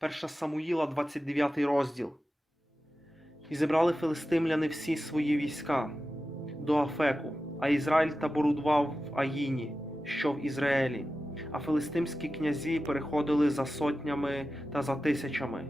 1 Самуїла, 29 розділ. І зібрали филистимляни всі свої війська до Афеку, а Ізраїль таборудував в Аїні, що в Ізраїлі, а филистимські князі переходили за сотнями та за тисячами.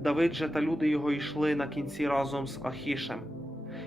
Давид же та люди його йшли на кінці разом з Ахішем.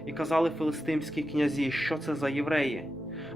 І казали филистимські князі, що це за євреї.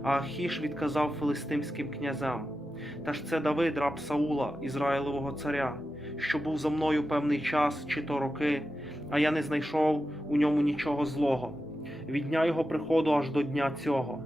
А Ахіш відказав филистимським князям: Та ж це Давид, раб Саула, Ізраїлевого царя, що був за мною певний час чи то роки, а я не знайшов у ньому нічого злого. Від дня його приходу аж до дня цього.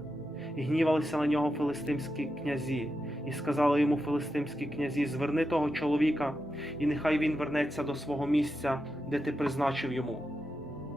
І гнівалися на нього филистимські князі, і сказали йому филистимські князі: Зверни того чоловіка, і нехай він вернеться до свого місця, де ти призначив йому.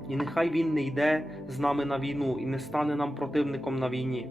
І нехай він не йде з нами на війну і не стане нам противником на війні.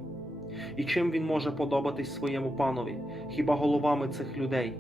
І чим він може подобатись своєму панові, хіба головами цих людей?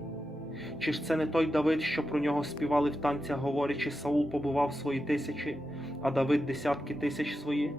Чи ж це не той Давид, що про нього співали в танцях, говорячи, Саул побував свої тисячі, а Давид десятки тисяч свої?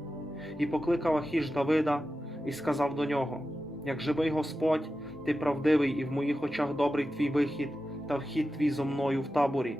І покликав Ахіш Давида і сказав до нього: Як живий Господь, ти правдивий, і в моїх очах добрий твій вихід та вхід твій зо мною в таборі.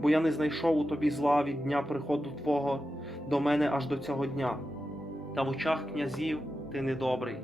Бо я не знайшов у тобі зла від дня приходу Твого до мене аж до цього дня. Та в очах князів ти недобрий.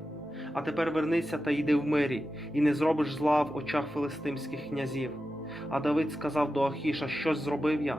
А тепер вернися та йди в мирі, і не зробиш зла в очах филистимських князів. А Давид сказав до Ахіша, щось зробив я,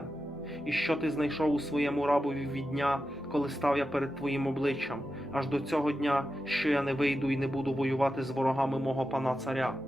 і що ти знайшов у своєму рабові від дня, коли став я перед твоїм обличчям, аж до цього дня, що я не вийду і не буду воювати з ворогами мого пана царя.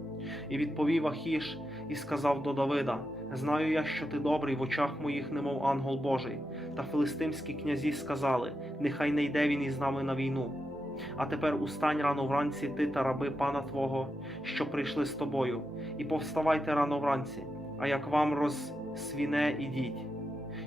І відповів Ахіш і сказав до Давида: Знаю я, що ти добрий в очах моїх, немов ангел Божий. Та филистимські князі сказали: Нехай не йде він із нами на війну. А тепер устань рано вранці ти та раби пана твого, що прийшли з тобою, і повставайте рано вранці, а як вам розсвіне, ідіть.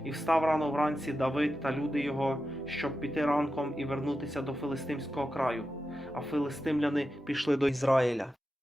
І встав рано вранці Давид та люди його, щоб піти ранком і вернутися до филистимського краю, а филистимляни пішли до Ізраїля.